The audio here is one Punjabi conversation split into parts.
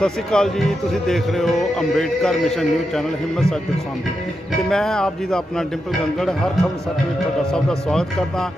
ਸਤਿ ਸ਼੍ਰੀ ਅਕਾਲ ਜੀ, ਤੁਸੀਂ ਦੇਖ ਰਹੇ ਹੋ ਅੰਬੇਡਕਰ ਮਿਸ਼ਨ ਨਿਊਜ਼ ਚੈਨਲ, ਹਿੰਮਤ ਸੱਚ ਖਾਨ ਦੀ। ਤੇ ਮੈਂ ਆਪ ਜੀ ਦਾ ਆਪਣਾ ਡਿੰਪਲ ਗੰਗੜ, ਹਰ ਖਬਰ ਸੱਚ ਵਿੱਚ ਤੁਹਾਡਾ ਸਭ ਦਾ ਸਵਾਗਤ ਕਰਦਾ।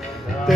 ਤੇ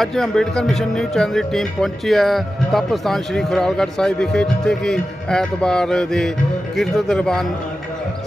ਅੱਜ ਅੰਬੇਡਕਰ ਮਿਸ਼ਨ ਨਿਊਜ਼ ਚੈਨਲ ਦੀ ਟੀਮ ਪਹੁੰਚੀ ਹੈ ਤਪ ਸਥਾਨ ਸ੍ਰੀ ਖੁਰਾਲਗੜ੍ਹ ਸਾਹਿਬ ਵਿਖੇ, ਜਿੱਥੇ ਕਿ ਐਤਵਾਰ ਦੇ ਕੀਰਤਨ ਦਰਬਾਰ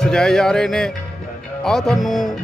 ਸਜਾਏ ਜਾ ਰਹੇ ਨੇ। ਆਓ ਤੁਹਾਨੂੰ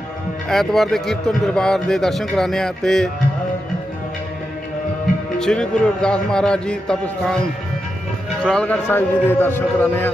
ਐਤਵਾਰ ਦੇ ਕੀਰਤਨ ਦਰਬਾਰ ਦੇ ਦਰਸ਼ਨ ਕਰਾਣੇ ਆ ਤੇ ਸ੍ਰੀ ਗੁਰੂ ਰਵਿਦਾਸ ਮਹਾਰਾਜ ਜੀ ਤਪ ਸਥਾਨ ਖੁਰਾਲਗੜ੍ਹ ਸਾਹਿਬ ਜੀ ਦੇ ਦਰਸ਼ਨ ਕਰਾਣੇ ਆ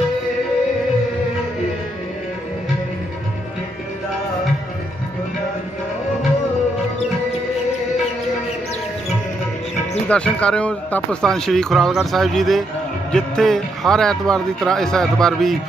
ਤੁਸੀਂ ਦਰਸ਼ਨ ਕਰ ਰਹੇ ਹੋ ਤਪ ਸਥਾਨ ਸ੍ਰੀ ਖੁਰਾਲਗੜ੍ਹ ਸਾਹਿਬ ਜੀ ਦੇ, ਜਿੱਥੇ ਹਰ ਐਤਵਾਰ ਦੀ ਤਰ੍ਹਾਂ ਇਸ ਐਤਵਾਰ ਵੀ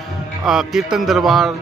ਕੀਰਤਨ ਦਰਬਾਰ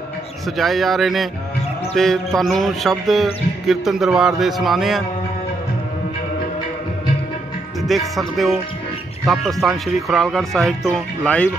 ਸਜਾਏ ਜਾ ਰਹੇ ਨੇ ਤੇ ਤੁਹਾਨੂੰ ਸ਼ਬਦ ਕੀਰਤਨ ਦਰਬਾਰ ਦੇ ਸੁਣਾਣੇ ਆ ਦੇਖ ਸਕਦੇ ਹੋ ਤਪ ਸਥਾਨ ਸ੍ਰੀ ਖੁਰਾਲਗੜ੍ਹ ਸਾਹਿਬ ਤੋਂ ਲਾਈਵ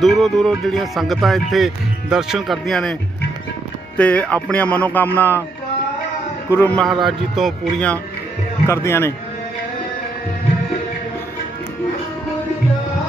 ਦੂਰੋਂ ਦੂਰੋਂ ਜਿਹੜੀਆਂ ਸੰਗਤਾਂ ਇੱਥੇ ਦਰਸ਼ਨ ਕਰਦੀਆਂ ਨੇ ਤੇ ਆਪਣੀਆਂ ਮਨੋਕਾਮਨਾ ਗੁਰੂ ਮਹਾਰਾਜ ਜੀ ਤੋਂ ਪੂਰੀਆਂ ਕਰਦੀਆਂ ਨੇ।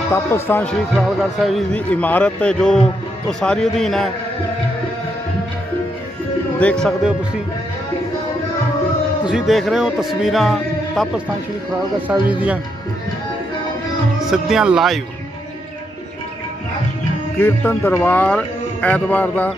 ਤਪ ਸਥਾਨ ਸ੍ਰੀ ਖੁਰਾਲਗੜ੍ਹ ਸਾਹਿਬ ਜੀ ਦੀ ਇਮਾਰਤ ਜੋ ਉਹ ਸਾਰੀ ਅਧੀਨ ਹੈ। ਦੇਖ ਸਕਦੇ ਹੋ ਤੁਸੀਂ। ਤੁਸੀਂ ਦੇਖ ਰਹੇ ਹੋ ਤਸਵੀਰਾਂ ਤਪ ਸਥਾਨ ਸ੍ਰੀ ਖੁਰਾਲਗੜ੍ਹ ਸਾਹਿਬ ਜੀ ਦੀਆਂ। ਸਿੱਧੀਆਂ ਲਾਈਵ ਕੀਰਤਨ ਦਰਬਾਰ ਐਤਵਾਰ ਦਾ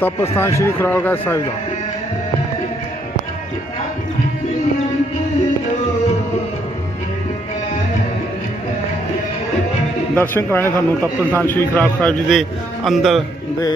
ਤਪਸਥਾਨ ਸ੍ਰੀ ਖੁਰਾਲਗੜ੍ਹ ਸਾਹਿਬ ਦਾ। ਦਰਸ਼ਨ ਕਰਾਣੇ ਤੁਹਾਨੂੰ ਤਪ ਸਥਾਨ ਸ੍ਰੀ ਖੁਰਾਲਗੜ੍ਹ ਸਾਹਿਬ ਜੀ ਦੇ ਅੰਦਰ ਦੇ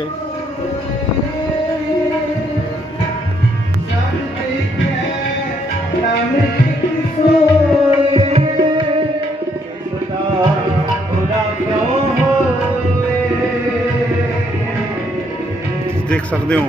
ਦੇਖ ਸਕਦੇ ਹੋ।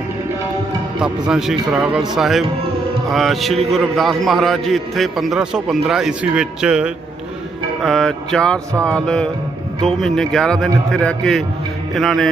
ਤਪਸਨ ਸ਼੍ਰੀ ਖੁਰਾਗਲ ਸਾਹਿਬ ਸ਼੍ਰੀ ਗੁਰੂ ਰਵਿਦਾਸ ਮਹਾਰਾਜ ਜੀ ਇੱਥੇ 1515 ਈਸਵੀ ਵਿੱਚ 4 ਸਾਲ 2 ਮਹੀਨੇ 11 ਦਿਨ ਇੱਥੇ ਰਹਿ ਕੇ ਇਹਨਾਂ ਨੇ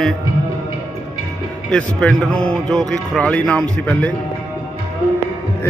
ਇਸ ਪਿੰਡ ਨੂੰ ਜੋ ਕਿ ਖੁਰਾਲੀ ਨਾਮ ਸੀ ਪਹਿਲੇ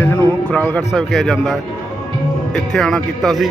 ਇਸ ਨੂੰ ਖੁਰਾਲਗੜ੍ਹ ਸਾਹਿਬ ਕਿਹਾ ਜਾਂਦਾ ਹੈ। ਇੱਥੇ ਆਣਾ ਕੀਤਾ ਸੀ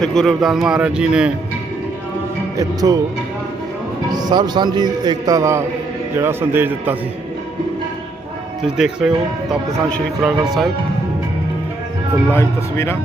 ਤੇ ਗੁਰੂ ਰਵਿਦਾਸ ਮਹਾਰਾਜ ਜੀ ਨੇ ਇੱਥੋਂ ਸਰਬ ਸਾਂਝੀ ਏਕਤਾ ਦਾ ਜਿਹੜਾ ਸੰਦੇਸ਼ ਦਿੱਤਾ ਸੀ। ਤੁਸੀਂ ਦੇਖ ਰਹੇ ਹੋ ਤਪਸਾਨ ਸ਼੍ਰੀ ਖੁਰਾਗੜ੍ਹ ਸਾਹਿਬ। ਤੋਂ ਲਾਈਵ ਤਸਵੀਰਾਂ।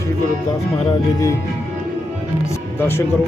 ਸ਼੍ਰੀ ਗੁਰੂ ਰਵਿਦਾਸ ਮਹਾਰਾਜ ਜੀ ਦੀ ਦਰਸ਼ਨ ਕਰੋ।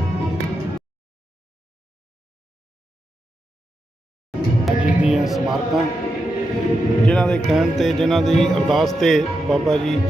ਜਿਨ੍ਹਾਂ ਦੀ ਅਰਦਾਸ ਤੇ ਬਾਬਾ ਜੀ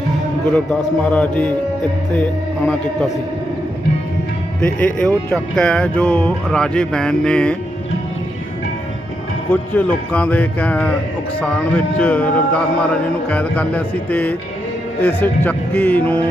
ਗੁਰੂ ਰਵਿਦਾਸ ਮਹਾਰਾਜ ਜੀ ਇੱਥੇ ਆਣਾ ਕੀਤਾ ਸੀ। ਤੇ ਇਹ ਉਹ ਚੱਕ ਹੈ ਜੋ ਰਾਜੇ ਬੈਨ ਨੇ ਕੁਝ ਲੋਕਾਂ ਦੇ ਕਹਿ- ਉਕਸਾਣ ਵਿੱਚ ਰਵਿਦਾਸ ਮਹਾਰਾਜ ਜੀ ਨੂੰ ਕੈਦ ਕਰ ਲਿਆ ਸੀ ਤੇ ਇਸ ਚੱਕੀ ਨੂੰ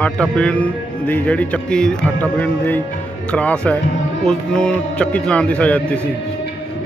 ਆਟਾ ਪੀਣ ਦੀ ਜਿਹੜੀ ਚੱਕੀ ਆਟਾ ਪੀਣ ਦੀ ਖਰਾਸ ਹੈ ਉਸ ਨੂੰ ਚੱਕੀ ਚਲਾਉਣ ਦੀ ਸਜ਼ਾ ਦਿੱਤੀ ਸੀ।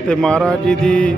ਤੇ ਮਹਾਰਾਜ ਜੀ ਦੀ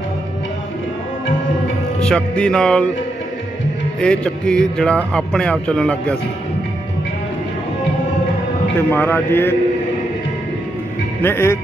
ਸ਼ਕਤੀ ਨਾਲ ਇਹ ਚੱਕੀ ਜਿਹੜਾ ਆਪਣੇ ਆਪ ਚੱਲਣ ਲੱਗ ਗਿਆ ਸੀ। ਤੇ ਮਹਾਰਾਜ ਜੀ ਨੇ ਇਹ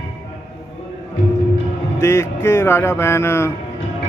ਦੇਖ ਕੇ ਰਾਜਾ ਬੈਨ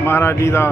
ਮਹਾਰਾਜ ਜੀ ਦਾ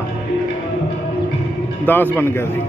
ਦਾਸ ਬਣ ਗਿਆ ਸੀ।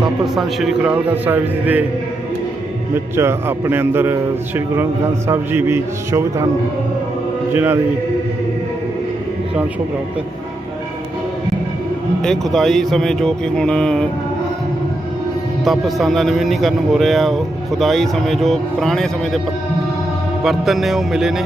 ਤਪਸਥਾਨ ਸ਼੍ਰੀ ਗੁਰੂ ਖੁਰਾਲਗੜ੍ਹ ਸਾਹਿਬ ਜੀ ਦੇ ਵਿੱਚ ਆਪਣੇ ਅੰਦਰ ਸ਼੍ਰੀ ਗੁਰੂ ਗ੍ਰੰਥ ਸਾਹਿਬ ਜੀ ਵੀ ਸ਼ੋਭਿਤ ਹਨ। ਜਿਨ੍ਹਾਂ ਦੀ ਸ਼ਾਨ ਪ੍ਰਾਪਤ ਇਹ ਖੁਦਾਈ ਸਮੇਂ ਜੋ ਕਿ ਹੁਣ ਤਪਸਥਾਨ ਦਾ ਨਵੀਨੀਕਰਨ ਹੋ ਰਿਹਾ ਖੁਦਾਈ ਸਮੇਂ ਜੋ ਪੁਰਾਣੇ ਸਮੇਂ ਦੇ ਪ- ਬਰਤਨ ਨੇ ਉਹ ਮਿਲੇ ਨੇ।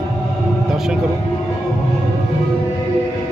ਦਰਸ਼ਨ ਕਰੋ।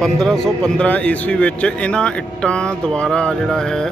1515 ਈਸਵੀ ਵਿੱਚ ਇਹਨਾਂ ਇੱਟਾਂ ਦੁਆਰਾ ਜਿਹੜਾ ਹੈ,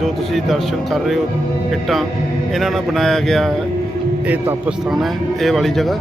ਜੋ ਤੁਸੀਂ ਦਰਸ਼ਨ ਕਰ ਰਹੇ ਹੋ, ਇੱਟਾਂ, ਇਹਨਾਂ ਨਾਲ ਬਣਾਇਆ ਗਿਆ ਇਹ ਤਪ ਸਥਾਨ ਹੈ, ਇਹ ਵਾਲੀ ਜਗ੍ਹਾ।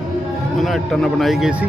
ਉਹਨਾਂ ਇੱਟਾਂ ਨਾਲ ਬਣਾਈ ਗਈ ਸੀ।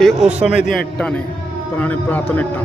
ਇਹ ਉਸ ਸਮੇਂ ਦੀਆਂ ਇੱਟਾਂ ਨੇ, ਪੁਰਾਣੇ ਪੁਰਾਤਨ ਇੱਟਾਂ।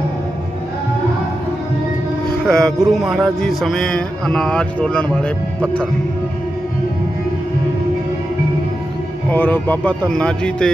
ਗੁਰੂ ਮਹਾਰਾਜ ਜੀ ਸਮੇਂ ਅਨਾਜ ਡੋਲਣ ਵਾਲੇ ਪੱਥਰ। ਔਰ ਬਾਬਾ ਧੰਨਾ ਜੀ ਤੇ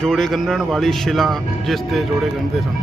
ਜੋੜੇ ਗੰਢਣ ਵਾਲੀ ਸ਼ਿਲਾ ਜਿਸ ਤੇ ਜੋੜੇ ਗੰਢਦੇ ਸਨ।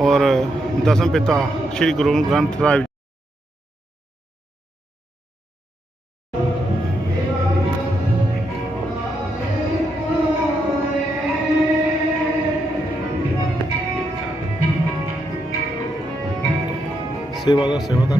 ਔਰ ਦਸਮ ਪਿਤਾ ਸ੍ਰੀ ਗੁਰੂ ਗ੍ਰੰਥ ਸਾਹਿਬ ਸੇਵਾ ਦਾ ਸੇਵਾਦਾਰ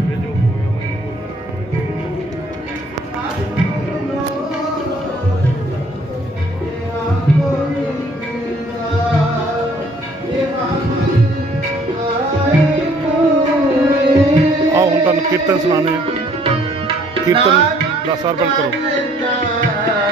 ਆਓ ਹੁਣ ਤੁਹਾਨੂੰ ਕੀਰਤਨ ਹਾਂ। ਕੀਰਤਨ ਦਾ ਸਰਵਣ ਕਰੋ।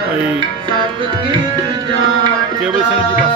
ਭਾਈ ਕੇਵਲ ਸਿੰਘ ਜੀ ਬਸ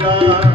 ਇਸ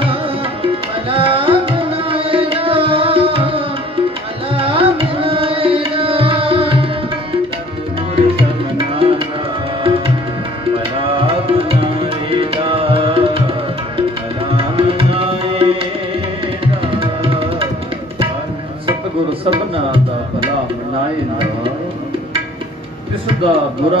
ਇਸ ਦਾ ਬੁਰਾ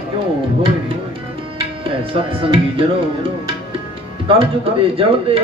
ਕਿਉਂ ਹੋਏ? ਐ ਸਤ ਸੰਗੀ ਜਨੋ ਕਲ ਯੁਗ ਦੇ ਜਲਦੇ,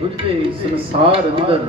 ਬੁਝਦੇ ਸੰਸਾਰ ਅੰਦਰ।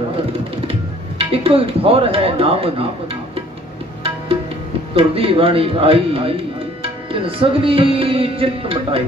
ਇੱਕੋ ਹੀ ਠੌਰ ਹੈ ਨਾਮ ਦੀ। ਤੁਰਦੀ ਬਾਣੀ ਆਈ, ਤਿਨ ਸਗਲੀ ਚਿੰਤ ਮਟਾਈ।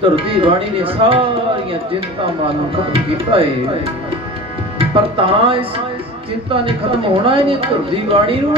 ਤੁਰਦੀ ਬਾਣੀ ਨੇ ਸਾਰੀਆਂ ਚਿੰਤਾਵਾਂ ਨੂੰ ਖਤਮ ਕੀਤਾ ਏ ਪਰ ਤਾਂ ਇਸ ਚਿੰਤਾ ਨੇ ਖਤਮ ਹੋਣਾ ਹੀ ਨਹੀਂ, ਤੁਰਦੀ ਬਾਣੀ ਨੂੰ।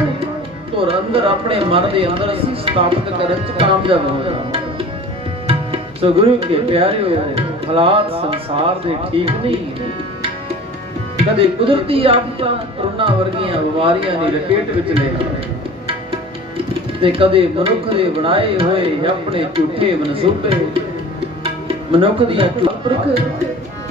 ਧੁਰ ਅੰਦਰ ਆਪਣੇ ਮਨ ਦੇ ਅੰਦਰ ਅਸੀਂ ਸਥਾਪਿਤ ਕਰਨ ਚ ਕਾਮਯਾਬ ਹੋ। ਜਾਵਾਂਗੇ ਸੋ ਗੁਰੂ ਕੇ ਪਿਆਰਿਓ, ਹਾਲਾਤ ਸੰਸਾਰ ਦੇ ਠੀਕ ਨਹੀਂ ਕਦੇ ਕੁਦਰਤੀ ਆਫਤਾਂ ਕਰੋਨਾ ਵਰਗੀਆਂ ਬਿਮਾਰੀਆਂ ਦੀ ਲਪੇਟ ਵਿੱਚ ਲੈ ਤੇ ਕਦੇ ਮਨੁੱਖ ਦੇ ਬਣਾਏ ਹੋਏ ਆਪਣੇ ਝੂਠੇ ਮਨਸੂਬੇ। ਮਨੁੱਖ ਦੀਆਂ ਝੂਠ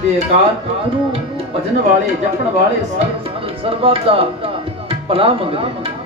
ਤੇ ਅਕਾਲ ਨੂੰ ਭਜਨ ਵਾਲੇ, ਜਪਣ ਵਾਲੇ ਸਰਬੱਤ ਦਾ ਭਲਾ ਮੰਗਦੇ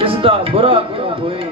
ਨੇ ਦਾ ਬੁਰਾ ਕਿਉਂ ਹੋਏ?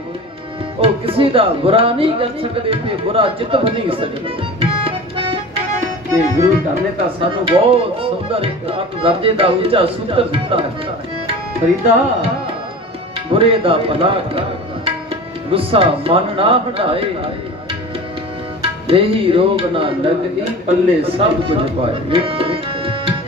ਉਹ ਕਿਸੇ ਦਾ ਬੁਰਾ ਨਹੀਂ ਕਰ ਸਕਦੇ ਤੇ ਬੁਰਾ ਚਿੱਤ ਵੀ ਨਹੀਂ ਸਕਦੇ। ਤੇ ਗੁਰੂ ਘਰ ਨੇ ਤਾਂ ਸਾਨੂੰ ਬਹੁਤ ਸੁੰਦਰ ਇੱਕ ਅੱਤ ਦਰਜੇ ਦਾ ਉੱਚਾ ਸੂਤਰ ਦਿੱਤਾ ਹੈ। ਫਰੀਦਾ ਬੁਰੇ ਦਾ ਭਲਾ ਕਰ। ਗੁੱਸਾ ਮਨ ਨਾ ਹਟਾਏ। ਦੇਹੀ ਰੋਗ ਨਾ ਲੱਗਦੀ ਪੱਲੇ ਸਭ ਕੁਝ ਪਾਏ। ਵੇਖੋ,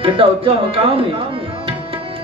ਕਿੱਡਾ ਉੱਚਾ ਮਕਾਮ ਹੈ।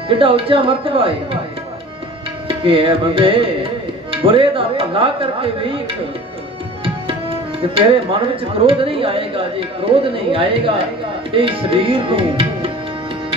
ਕਿੱਡਾ ਉੱਚਾ ਮਰਤਬਾ ਹੈ। ਕਿ ਐ ਬੰਦੇ। ਬੁਰੇ ਦਾ ਭਲਾ ਕਰਕੇ ਵੇਖ। ਕਿ ਤੇਰੇ ਮਨ ਵਿੱਚ ਕ੍ਰੋਧ ਨਹੀਂ ਆਏਗਾ ਜੇ। ਕ੍ਰੋਧ ਨਹੀਂ ਆਏਗਾ। ਤੇ ਸਰੀਰ ਨੂੰ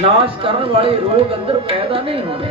ਨਾਸ਼ ਕਰਨ ਵਾਲੇ ਰੋਗ ਅੰਦਰ ਪੈਦਾ ਨਹੀਂ ਹੋਣੇ।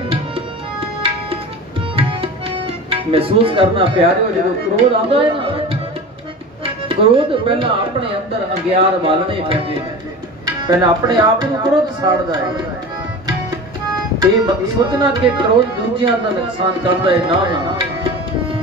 ਮਹਿਸੂਸ ਕਰਨਾ ਪਿਆਰਿਓ, ਜਦੋਂ ਕ੍ਰੋਧ ਆਉਂਦਾ ਹੈ ਨਾ, ਕ੍ਰੋਧ ਪਹਿਲਾਂ ਆਪਣੇ ਅੰਦਰ ਅਗਿਆਰ ਬਾਲਣੇ ਪੈਂਦੇ ਪਹਿਲਾਂ ਆਪਣੇ ਆਪ ਨੂੰ ਕ੍ਰੋਧ ਸਾੜਦਾ ਹੈ। ਇਹ ਮਤ ਸੋਚਣਾ ਕਿ ਕ੍ਰੋਧ ਦੂਜਿਆਂ ਦਾ ਨੁਕਸਾਨ ਕਰਦਾ ਹੈ, ਨਾ ਨਾ।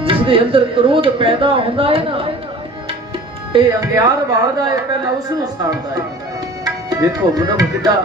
ਜਿਸ ਦੇ ਅੰਦਰ ਕ੍ਰੋਧ ਪੈਦਾ ਹੁੰਦਾ ਹੈ ਨਾ ਇਹ ਅੰਗਿਆਰ ਵਾਲਦਾ ਹੈ, ਪਹਿਲਾਂ ਉਸ ਨੂੰ ਸਾੜਦਾ ਹੈ। ਵੇਖੋ ਮਨੁੱਖ ਕਿੱਡਾ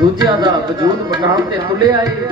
ਦੂਜਿਆਂ ਦਾ ਵਜੂਦ ਮਟਾਉਣ ਤੇ ਤੁਲਿਆ ਏ।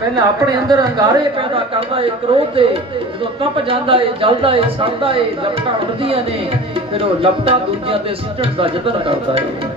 ਪਹਿਲਾਂ ਆਪਣੇ ਅੰਦਰ ਅੰਗਾਰੇ ਪੈਦਾ ਕਰਦਾ ਏ, ਕ੍ਰੋਧ ਤੇ ਜਦੋਂ ਤਪ ਜਾਂਦਾ ਏ, ਜਲਦਾ ਏ, ਸੜਦਾ ਏ, ਲਪਟਾਂ ਉੱਠਦੀਆਂ ਨੇ, ਫਿਰ ਉਹ ਲਪਟਾਂ ਦੂਜਿਆਂ ਤੇ ਸਿੱਟਣ ਦਾ ਯਤਨ ਕਰਦਾ ਏ।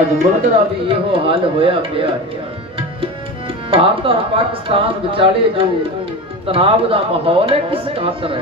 ਅੱਜ ਮੁਲਕ ਦਾ ਵੀ ਇਹੋ ਹਾਲ ਹੋਇਆ ਪਿਆ। ਭਾਰਤ ਔਰ ਪਾਕਿਸਤਾਨ ਵਿਚਾਲੇ ਜੋ ਤਣਾਅ ਦਾ ਮਾਹੌਲ ਹੈ, ਕਿਸ ਖਾਤਰ ਹੈ?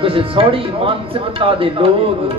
ਕੁਝ ਸੌੜੀ ਮਾਨਸਿਕਤਾ ਦੇ ਲੋਕ,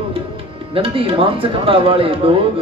ਗੰਦੀ ਮਾਨਸਿਕਤਾ ਵਾਲੇ ਲੋਕ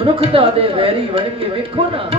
ਮਨੁੱਖਤਾ ਦੇ ਵੈਰੀ ਬਣ ਕੇ ਵੇਖੋ ਨਾ।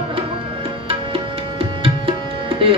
ਇਹ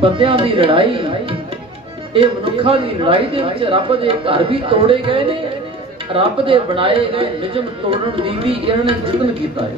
ਬੰਦਿਆਂ ਦੀ ਲੜਾਈ, ਇਹ ਮਨੁੱਖਾਂ ਦੀ ਲੜਾਈ ਦੇ ਵਿੱਚ ਰੱਬ ਦੇ ਘਰ ਵੀ ਤੋੜੇ ਗਏ ਨੇ। ਰੱਬ ਦੇ ਬਣਾਏ ਗਏ ਨਿਯਮ ਤੋੜਨ ਦੀ ਵੀ ਇਹਨਾਂ ਨੇ ਯਤਨ ਕੀਤਾ ਹੈ।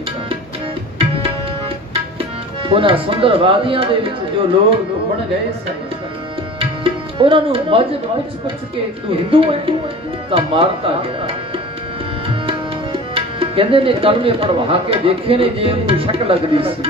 ਉਹਨਾਂ ਸੁੰਦਰ ਵਾਦੀਆਂ ਦੇ ਵਿੱਚ ਜੋ ਲੋਕ ਘੁੰਮਣ ਗਏ ਸਨ, ਉਹਨਾਂ ਨੂੰ ਮੱਝ ਪੁੱਛ ਪੁੱਛ ਕੇ ਤੂੰ ਹਿੰਦੂ ਹੈ ਤਾਂ ਮਾਰਤਾ ਗਿਆ। ਕਹਿੰਦੇ ਨੇ ਕਲਮੇ ਪੜਵਾ ਕੇ ਦੇਖੇ ਨੇ ਜੇ ਉਹਨੂੰ ਸ਼ੱਕ ਲੱਗਦੀ ਸੀ।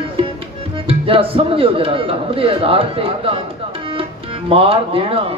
ਜਰਾ ਸਮਝਿਓ ਜਰਾ ਧਰਮ ਦੇ ਆਧਾਰ ਤੇ ਮਾਰ ਦੇਣਾ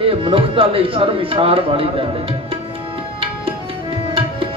ਇਹ ਮਨੁੱਖਤਾ ਲਈ ਸ਼ਰਮਿਸ਼ਾਰ ਵਾਲੀ ਗੱਲ ਹੈ।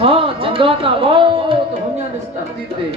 ਹਾਂ ਜੰਗਾਂ ਤਾਂ ਬਹੁਤ ਹੋਈਆਂ ਨੇ ਇਸ ਧਰਤੀ ਤੇ।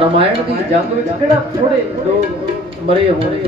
ਰਾਮਾਇਣ ਦੀ ਜੰਗ ਵਿੱਚ ਕਿਹੜਾ ਥੋੜੇ ਲੋਕ ਮਰੇ ਹੋਣੇ?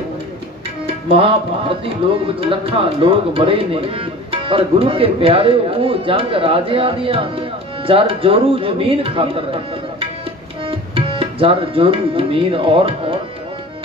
ਮਹਾਭਾਰਤ ਦੀ ਲੋਕ ਵਿੱਚ ਲੱਖਾਂ ਲੋਕ ਮਰੇ ਨੇ। ਪਰ ਗੁਰੂ ਕੇ ਪਿਆਰਿਓ ਉਹ ਜੰਗ ਰਾਜਿਆਂ ਦੀਆਂ ਜਰ ਜੋਰੂ ਜ਼ਮੀਨ ਖਾਤਰ ਹੈ। ਜਰ ਜੋਰੂ ਜ਼ਮੀਨ ਔਰ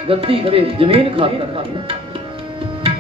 ਗੱਦੀ ਤੇ ਜ਼ਮੀਨ ਖਾਤਰ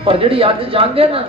ਪਰ ਜਿਹੜੀ ਅੱਜ ਜੰਗ ਹੈ ਨਾ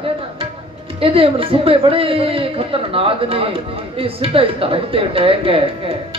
ਇਹਦੇ ਮਨਸੂਬੇ ਬੜੇ ਖਤਰਨਾਕ ਨੇ। ਇਹ ਸਿੱਧਾ ਹੀ ਧਰਮ ਤੇ ਅਟੈਕ ਹੈ।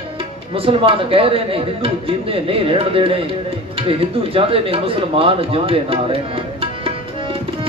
ਮੁਸਲਮਾਨ ਕਹਿ ਰਹੇ ਨੇ, ਹਿੰਦੂ ਜਿੰਦੇ ਨਹੀਂ ਰਹਿਣ ਦੇਣੇ, ਤੇ ਹਿੰਦੂ ਚਾਹਦੇ ਨੇ ਮੁਸਲਮਾਨ ਜਿਉਂਦੇ ਨਾ ਰਹਿਣ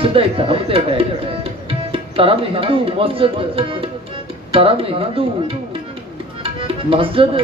ਸਿੱਧਾ ਹੀ ਧਰਮ ਤੇ ਅਟੈਕ ਹੈ। ਧਰਮ ਹਿੰਦੂ ਮਸਜਿਦ, ਧਰਮ ਹਿੰਦੂ ਮਸਜਿਦ,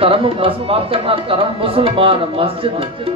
ਧਰਮ ਮਸਮਾਤ ਕਰਨਾ, ਧਰਮ ਮੁਸਲਮਾਨ ਮਸਜਿਦ।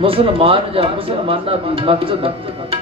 ਮੁਸਲਮਾਨ ਜਾਂ ਮੁਸਲਮਾਨਾਂ ਦੀ ਮਸਜਿਦ,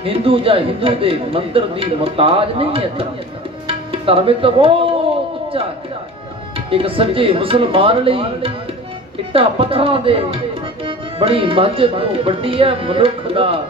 ਹਿੰਦੂ ਜਾਂ ਹਿੰਦੂ ਦੇ ਮੰਦਿਰ ਦੀ ਮੁਤਾਜ ਨਹੀਂ ਹੈ ਧਰਮ ਧਰਮ ਇੱਕ ਬਹੁਤ ਉੱਚਾ ਹੈ। ਇੱਕ ਸੱਚੇ ਮੁਸਲਮਾਨ ਲਈ ਇੱਟਾਂ ਪੱਥਰਾਂ ਦੇ ਬੜੀ ਮਸਜਿਦ ਤੋਂ ਵੱਡੀ ਹੈ, ਮਨੁੱਖ ਦਾ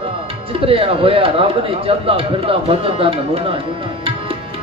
ਚਿਤਰਿਆ ਹੋਇਆ ਰੱਬ ਨੇ ਚੱਲਦਾ ਫਿਰਦਾ ਮਸਜਿਦ ਦਾ ਨਮੂਨਾ ਹੈ।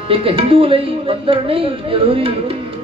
ਇੱਕ ਹਿੰਦੂ ਲਈ ਮੰਦਰ ਨਹੀਂ, ਜ਼ਰੂਰੀ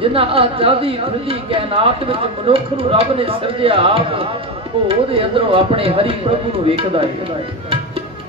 ਜਿੰਨਾ ਆਜ਼ਾਦੀ ਖੁੱਲੀ ਕਾਇਨਾਤ ਵਿੱਚ ਮਨੁੱਖ ਨੂੰ ਰੱਬ ਨੇ ਸਿਰਜਿਆ ਆਪ, ਉਹ ਉਹਦੇ ਅੰਦਰੋਂ ਆਪਣੇ ਹਰੀ ਪ੍ਰਭੂ ਨੂੰ ਵੇਖਦਾ ਹੈ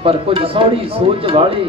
ਪਰ ਕੁਝ ਸੌੜੀ ਸੋਚ ਵਾਲੇ,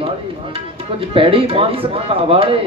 ਕੁਝ ਪੈੜੀ ਮਾਨਸਿਕਤਾ ਵਾਲੇ,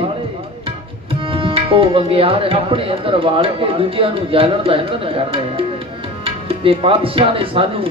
ਉਹ ਅੰਗਿਆਰ ਆਪਣੇ ਅੰਦਰ ਵਾਲ ਕੇ ਦੂਜਿਆਂ ਨੂੰ ਜਾਲਣ ਦਾ ਯਤਨ ਕਰ ਰਹੇ ਆ ਤੇ ਪਾਤਸ਼ਾਹ ਨੇ ਸਾਨੂੰ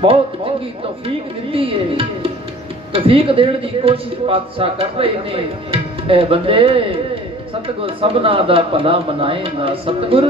ਬਹੁਤ ਚੰਗੀ ਤੌਫੀਕ ਦਿੱਤੀ ਹੈ ਤੌਫੀਕ ਦੇਣ ਦੀ ਕੋਸ਼ਿਸ਼ ਪਾਤਸ਼ਾਹ ਕਰ ਰਹੇ ਨੇ। ਐ ਬੰਦੇ ਸਤਿਗੁਰ ਸਭਨਾ ਦਾ ਭਲਾ ਮਨਾਏਗਾ ਸਤਿਗੁਰ।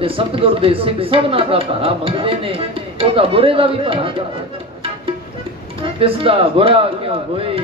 ਤੇ ਸਤਿਗੁਰ ਦੇ ਸਿੱਖ ਸਭਨਾ ਦਾ ਭਲਾ ਮੰਗਦੇ ਨੇ ਉਹ ਬੁਰੇ ਦਾ ਵੀ ਭਲਾ ਕਰਦਾ ਤਿਸ ਦਾ ਬੁਰਾ ਕਿਉਂ ਹੋਏ?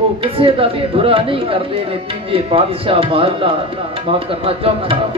ਉਹ ਕਿਸੇ ਦਾ ਵੀ ਬੁਰਾ ਨਹੀਂ ਕਰਦੇ ਨੇ। ਤੀਜੇ ਪਾਤਸ਼ਾਹ ਮਹੱਲਾ ਮਾਫ ਕਰਨਾ ਚੌਥਾ,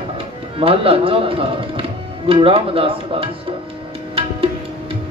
ਮਹੱਲਾ ਚੌਥਾ, ਗੁਰੂ ਰਾਮਦਾਸ ਪਾਤਸ਼ਾਹ।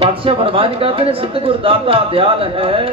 ਪਾਤਸ਼ਾਹ ਫਰਮਾਨ ਕਰਦੇ ਨੇ, ਸਤਿਗੁਰ ਦਾਤਾ ਦਿਆਲ ਹੈ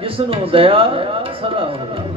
ਜਿਸ ਨੂੰ ਦਇਆ ਸਦਾ ਹੋਵੇ।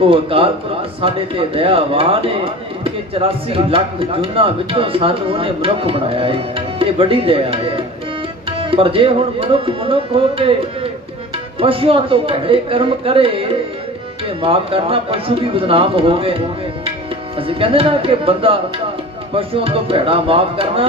ਉਹ ਅਕਾਲ ਪੁਰਖ ਸਾਡੇ ਤੇ ਦਇਆਵਾਨ ਹੈ ਕਿ 84 ਲੱਖ ਜੁਨਾ ਵਿੱਚੋਂ ਸਾਨੂੰ ਉਹਨੇ ਮਨੁੱਖ ਬਣਾਇਆ ਹੈ ਇਹ ਵੱਡੀ ਦਇਆ ਹੈ ਪਰ ਜੇ ਹੁਣ ਮਨੁੱਖ ਮਨੁੱਖ ਹੋ ਕੇ ਪਸ਼ੂਆਂ ਤੋਂ ਭੈੜੇ ਕਰਮ ਕਰੇ ਤੇ ਮਾਫ ਕਰਨਾ ਪਸ਼ੂ ਵੀ ਬਦਨਾਮ ਹੋ ਗਏ। ਅਸੀਂ ਕਹਿੰਦੇ ਨਾ ਕਿ ਬੰਦਾ ਪਸ਼ੂਆਂ ਤੋਂ ਭੈੜਾ ਮਾਫ ਕਰਨਾ,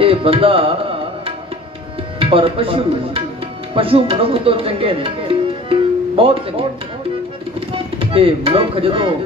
ਇਹ ਬੰਦਾ ਪਰ ਪਸ਼ੂ ਪਸ਼ੂ ਮਨੁੱਖ ਤੋਂ ਚੰਗੇ ਨੇ। ਬਹੁਤ ਚੰਗੇ ਤੇ ਮਨੁੱਖ ਜਦੋਂ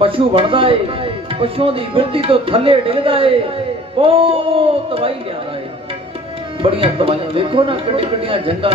ਪਸ਼ੂ ਬਣਦਾ ਏ, ਪਸ਼ੂਆਂ ਦੀ ਬਿਰਤੀ ਤੋਂ ਥੱਲੇ ਡਿੱਗਦਾ ਏ, ਬਹੁਤ ਤਬਾਹੀ ਲਿਆਦਾ ਏ। ਬੜੀਆਂ ਤਬਾਹੀਆਂ। ਵੇਖੋ ਨਾ ਕਿੱਡੀ ਕਿੱਡੀਆਂ ਜੰਗਾਂ।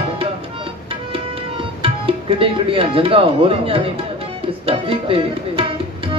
ਕਿੱਡੀ ਕਿੱਡੀਆਂ ਜੰਗਾਂ ਹੋ ਰਹੀਆਂ ਨੇ ਇਸ ਧਰਤੀ ਤੇ।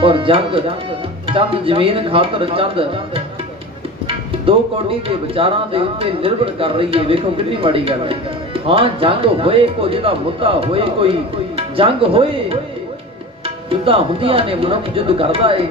ਔਰ ਜੰਗ, ਚੰਦ, ਜ਼ਮੀਨ ਖਾਤਰ ਚੰਦ ਦੋ ਕੋਟੀ ਦੇ ਵਿਚਾਰਾਂ ਦੇ ਉੱਤੇ ਨਿਰਭਰ ਕਰ ਰਹੀ ਹੈ। ਵੇਖੋ ਕਿੰਨੀ ਮਾੜੀ ਗੱਲ ਹੈ। ਹਾਂ, ਜੰਗ ਹੋਏ ਕੋਈ ਜਿਹਦਾ ਮੁੱਦਾ ਹੋਏ ਕੋਈ, ਜੰਗ ਹੋਏ ਜੁੱਦਾਂ ਹੁੰਦੀਆਂ ਨੇ, ਮਨੁੱਖ ਯੁੱਧ ਕਰਦਾ ਏ।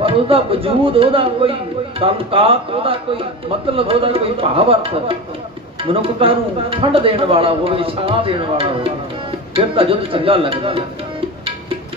ਪਰ ਉਹਦਾ ਵਜੂਦ, ਉਹਦਾ ਕੋਈ ਤਾਲੁਕਾਤ ਉਹਦਾ ਕੋਈ ਮਤਲਬ, ਉਹਦਾ ਕੋਈ ਭਾਵ ਅਰਥ ਮਨੁੱਖਤਾ ਨੂੰ ਠੰਡ ਦੇਣ ਵਾਲਾ ਹੋਵੇ, ਛਾਂ ਦੇਣ ਵਾਲਾ ਹੋਵੇ, ਫਿਰ ਤਾਂ ਯੁੱਧ ਚੰਗਾ ਲੱਗਦਾ।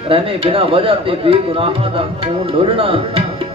ਰਹਿਣੇ ਬਿਨਾ ਵਜ੍ਹਾ ਤੇ ਬੇਗੁਨਾਹਾਂ ਦਾ ਖੂਨ ਡੋਲਣਾ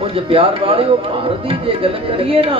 ਕੁਝ ਪਿਆਰ ਵਾਲਿਓ, ਭਾਰਤ ਦੀ ਜੇ ਗੱਲ ਕਰੀਏ ਨਾ,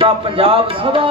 ਤਾਂ ਪੰਜਾਬ ਸਦਾ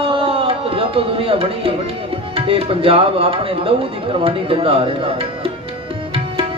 ਤੋਂ ਜਦ ਤੋਂ ਦੁਨੀਆ ਬਣੀ ਹੈ ਪੰਜਾਬ ਆਪਣੇ ਲਹੂ ਦੀ ਕੁਰਬਾਨੀ ਦਿੰਦਾ ਆ ਰਿਹਾ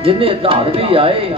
ਜਿੰਨੇ ਧਾੜਵੀ ਆਏ,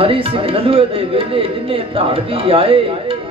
ਹਰੀ ਸਿੰਘ ਨਲੂਏ ਦੇ ਵੇਲੇ ਜਿੰਨੇ ਧਾੜਵੀ ਆਏ,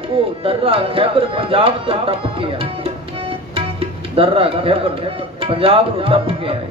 ਉਹ ਦਰਰਾ ਖੈਬਰ ਪੰਜਾਬ ਤੋਂ ਟੱਪ ਕੇ ਆ ਦਰਰਾ ਖੈਬਰ ਪੰਜਾਬ ਨੂੰ ਟੱਪ ਕੇ ਆਏ।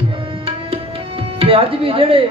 ਤੇ ਅੱਜ ਵੀ ਜਿਹੜੇ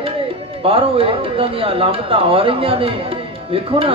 ਬਾਹਰੋਂ ਇਹ ਇਦਾਂ ਦੀਆਂ ਲਾਮਤਾਂ ਆ ਰਹੀਆਂ ਨੇ ਵੇਖੋ ਨਾ,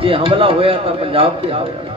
ਜੇ ਹਮਲਾ ਹੋਇਆ ਤਾਂ ਪੰਜਾਬ ਤੇ ਹੋਇਆ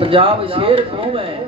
ਪੰਜਾਬ ਸ਼ੇਰ ਕੌਮ ਹੈ?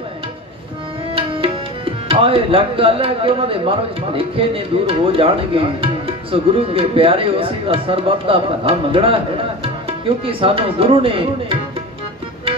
ਆਏ ਲੱਗ ਗੱਲ ਹੈ ਕਿ ਉਹਨਾਂ ਦੇ ਮਨ ਵਿੱਚ ਭਲੇਖੇ ਨੇ ਦੂਰ ਹੋ ਜਾਣਗੇ। ਸੋ ਗੁਰੂ ਕੇ ਪਿਆਰੇ, ਉਸੇ ਦਾ ਸਰਬੱਤ ਦਾ ਭਲਾ ਮੰਗਣਾ ਹੈ। ਕਿਉਂਕਿ ਸਾਨੂੰ ਗੁਰੂ ਨੇ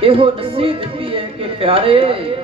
ਇਹੋ ਨਸੀਹਤ ਦਿੱਤੀ ਹੈ ਕਿ ਪਿਆਰੇ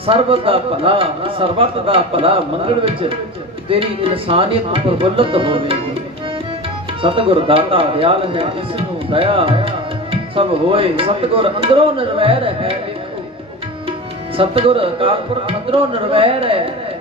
ਸਰਬਤ ਦਾ ਭਲਾ ਸਰਬਤ ਦਾ ਭਲਾ ਮੰਗਣ ਵਿੱਚ ਤੇਰੀ ਇਨਸਾਨੀਅਤ ਪ੍ਰਫੁੱਲਤ ਹੋਵੇਗੀ ਸਤਿਗੁਰ ਦਾਤਾ ਦਿਆਲ ਹੈ ਜਿਸ ਨੂੰ ਦਇਆ ਸਭ ਹੋਏ। ਸਤਿਗੁਰ ਅੰਦਰੋਂ ਨਿਰਵੈਰ ਹੈ ਵੇਖੋ ਸਤਿਗੁਰ ਅਕਾਲ ਅੰਦਰੋਂ ਨਿਰਵੈਰ ਹੈ।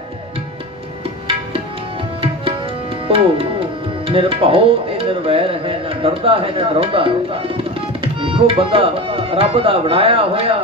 ਉਹ ਨਿਰਭਉ ਤੇ ਨਿਰਵੈਰ ਹੈ, ਨਾ ਡਰਦਾ ਹੈ, ਨਾ ਡਰਾਉਂਦਾ। ਦੇਖੋ ਬੰਦਾ ਰੱਬ ਦਾ ਬਣਾਇਆ ਹੋਇਆ,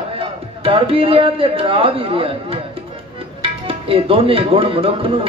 ਡਰ ਵੀ ਰਿਹਾ ਤੇ ਡਰਾ ਵੀ ਰਿਹਾ। ਇਹ ਦੋਨੇ ਗੁਣ ਮਨੁੱਖ ਨੂੰ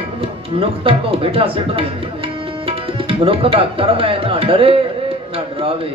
ਮਨੁੱਖਤਾ ਤੋਂ ਹੇਠਾਂ ਸਿੱਟਦੇ ਨੇ। ਮਨੁੱਖ ਦਾ ਕਰਮ ਹੈ, ਨਾ ਡਰੇ, ਨਾ ਡਰਾਵੇ,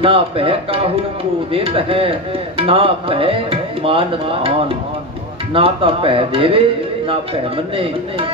ਨਾ ਭੈ ਕਾਹੂ ਕੋ ਦੇਤ ਹੈ, ਨਾ ਭੈ ਮਾਨ ਧਾਨ ਨਾ ਤਾਂ ਭੈ ਦੇਵੇ, ਨਾ ਭੈ ਮੰਨੇ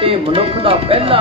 ਤੇ ਮਨੁੱਖ ਦਾ ਪਹਿਲਾ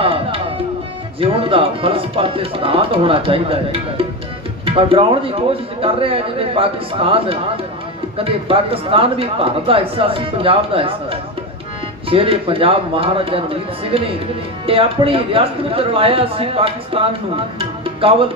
ਜਿਉਣ ਦਾ ਫਲਸਫਾ ਤੇ ਸਿਧਾਂਤ ਹੋਣਾ ਚਾਹੀਦਾ ਹੈ। ਪਰ ਡਰਾਉਣ ਦੀ ਕੋਸ਼ਿਸ਼ ਕਰ ਰਿਹਾ ਹੈ, ਜਿਵੇਂ ਪਾਕਿਸਤਾਨ ਕਦੇ ਪਾਕਿਸਤਾਨ ਵੀ ਭਾਰਤ ਦਾ ਹਿੱਸਾ ਸੀ, ਪੰਜਾਬ ਦਾ ਹਿੱਸਾ ਸੀ। ਸ਼ੇਰੇ ਪੰਜਾਬ ਮਹਾਰਾਜਾ ਰਣਜੀਤ ਸਿੰਘ ਨੇ ਇਹ ਆਪਣੀ ਰਿਆਸਤ ਵਿੱਚ ਰਲਾਇਆ ਸੀ ਪਾਕਿਸਤਾਨ ਨੂੰ, ਕਾਬਲ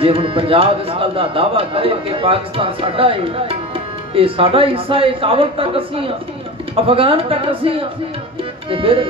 ਜੇ ਹੁਣ ਪੰਜਾਬ ਇਸ ਗੱਲ ਦਾ ਦਾਵਾ ਕਰੇ ਕਿ ਪਾਕਿਸਤਾਨ ਸਾਡਾ ਹੈ ਇਹ ਸਾਡਾ ਹਿੱਸਾ ਹੈ ਕਾਬਲ ਤੱਕ ਅਸੀਂ ਹਾਂ ਅਫਗਾਨ ਤੱਕ ਅਸੀਂ ਹਾਂ ਤੇ ਫਿਰ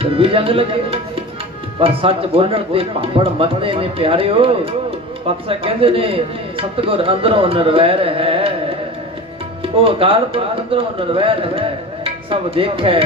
ਫਿਰ ਵੀ ਜੰਗ ਲੱਗੇ। ਪਰ ਸੱਚ ਬੋਲਣ ਤੇ ਭਾਂਬੜ ਮੱਤੇ ਨੇ ਪਿਆਰਿਓ ਪਤਸਾ ਕਹਿੰਦੇ ਨੇ, ਸਤਗੁਰ ਅੰਦਰੋਂ ਨਿਰਵੈਰ ਹੈ। ਉਹ ਅਕਾਲ ਪੁਰਖ ਅੰਦਰੋਂ ਨਿਰਵੈਰ ਹੈ, ਸਭ ਦੇਖੈ,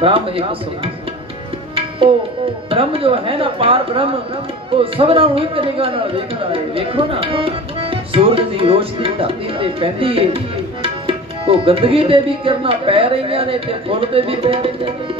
ਬ੍ਰਹਮ ਇੱਕ ਸੁਖ ਉਹ ਬ੍ਰਹਮ ਜੋ ਹੈ ਨਾ ਪਾਰ ਬ੍ਰਹਮ, ਉਹ ਸਭਨਾਂ ਨੂੰ ਇੱਕ ਨਿਗਾਹ ਨਾਲ ਵੇਖਦਾ ਹੈ ਵੇਖੋ ਨਾ। ਸੂਰਜ ਦੀ ਰੋਸ਼ਨੀ ਧਰਤੀ ਤੇ ਪੈਂਦੀ ਹੈ ਉਹ ਗੰਦਗੀ ਤੇ ਵੀ ਕਿਰਨਾਂ ਪੈ ਰਹੀਆਂ ਨੇ ਤੇ ਫੁੱਲ ਤੇ ਵੀ ਪੈ ਰਹੀਆਂ ਨੇ।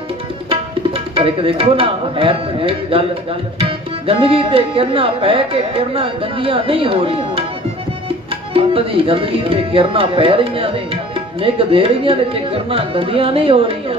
ਪਰ ਇੱਕ ਦੇਖੋ ਨਾ ਹੈਰਤ ਹੈ ਗੱਲ। ਗੰਦਗੀ ਤੇ ਕਿਰਨਾਂ ਪੈ ਕੇ ਕਿਰਨਾਂ ਗੰਦੀਆਂ ਨਹੀਂ ਹੋ ਰਹੀਆਂ। ਅੰਤ ਦੀ ਗੰਦਗੀ ਤੇ ਕਿਰਨਾਂ ਪੈ ਰਹੀਆਂ ਨੇ, ਨਿੱਘ ਦੇ ਰਹੀਆਂ ਨੇ ਤੇ ਕਿਰਨਾਂ ਗੰਦੀਆਂ ਨਹੀਂ ਹੋ ਰਹੀਆਂ।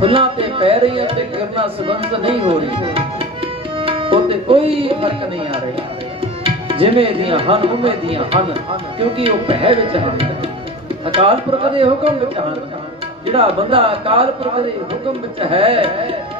ਫੁੱਲਾਂ ਤੇ ਪੈ ਰਹੀਆਂ ਤੇ ਕਿਰਨਾਂ ਸੁਗੰਧ ਨਹੀਂ ਹੋ ਰਹੀਆਂ। ਉੱਤੇ ਕੋਈ ਫ਼ਰਕ ਨਹੀਂ ਆ ਰਿਹਾ। ਜਿਵੇਂ ਦੀਆਂ ਹਨ, ਉਵੇਂ ਦੀਆਂ ਹਨ, ਕਿਉਂਕਿ ਉਹ ਪਹਿ ਵਿੱਚ ਹਨ। ਅਕਾਲ ਪੁਰਖ ਦੇ ਹੁਕਮ ਵਿੱਚ ਹਨ। ਜਿਹੜਾ ਬੰਦਾ ਅਕਾਲ ਪੁਰਖ ਦੇ ਹੁਕਮ ਵਿੱਚ ਹੈ,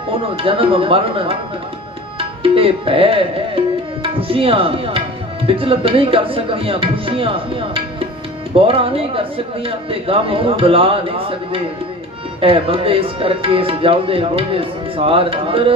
ਉਹਨੂੰ ਜਨਮ ਮਰਨ ਤੇ ਭੈ ਖੁਸ਼ੀਆਂ ਵਿਚਲਤ ਨਹੀਂ ਕਰ ਸਕਦੀਆਂ, ਖੁਸ਼ੀਆਂ। ਬੋਰਾ ਨਹੀਂ ਕਰ ਸਕਦੀਆਂ ਤੇ ਗਮ ਉਹਨੂੰ ਡੁਲਾ ਨਹੀਂ ਸਕਦੇ। ਇਹ ਬੰਦੇ ਇਸ ਕਰਕੇ ਇਸ ਜਾਉਦੇ ਬੋਝੇ ਸੰਸਾਰ ਅੰਦਰ।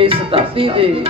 ਇਸ ਧਰਤੀ ਦੇ,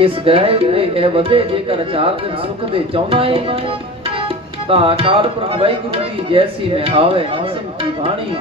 ਇਸ ਗ੍ਰਹਿ ਉੱਤੇ ਇਹ ਵਧੇ, ਜੇਕਰ ਚਾਰ ਦਿਨ ਸੁਖ ਦੇ ਚਾਹੁੰਦਾ ਏ, ਤਾਂ ਅਕਾਲ ਪੁਰਖ ਵਾਹਿਗੁਰੂ ਦੀ ਜੈਸੀ ਮੈਂ ਆਵੇ ਅਸਮ ਕੀ ਬਾਣੀ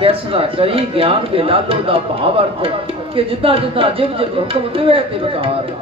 ਕੈਸਾ ਕਰੀ ਗਿਆਨ ਵੇ ਲਾਲੋ ਦਾ ਭਾਵ ਅਰਥ, ਕਿ ਜਿੱਦਾਂ ਜਿੱਦਾਂ ਜਿਵ ਜਿਵ ਹੁਕਮ ਦਿਵੇ ਤੇ ਵਿਕਾਰ।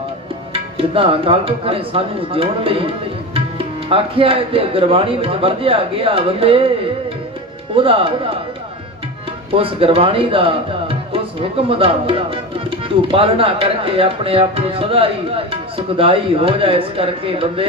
ਜਿੱਦਾਂ ਅਕਾਲ ਪੁਰਖ ਨੇ ਸਾਨੂੰ ਜਿਉਣ ਲਈ ਆਖਿਆ ਹੈ ਤੇ ਗੁਰਬਾਣੀ ਵਿੱਚ ਵਰਜਿਆ ਗਿਆ ਬੰਦੇ, ਉਹਦਾ ਉਸ ਗੁਰਬਾਣੀ ਦਾ, ਉਸ ਹੁਕਮ ਦਾ ਤੂੰ ਪਾਲਣਾ ਕਰਕੇ ਆਪਣੇ ਆਪ ਨੂੰ ਸਦਾ ਹੀ ਸੁਖਦਾਈ ਹੋ ਜਾ ਇਸ ਕਰਕੇ ਬੰਦੇ,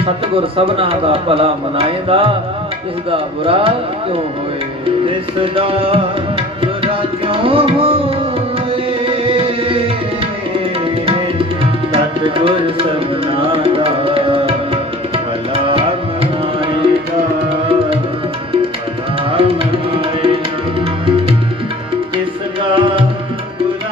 ਸਤਿਗੁਰ ਸਭਨਾ ਦਾ ਭਲਾ ਮਨਾਏਦਾ ਇਸ ਦਾ ਬੁਰਾ ਕਿਉਂ ਹੋਏ? ਇਸ ਦਾ ਬੁਰਾ ਕਿਉਂ ਹੋਏ? ਸਤਿਗੁਰ ਸਭਨਾ ਦਾ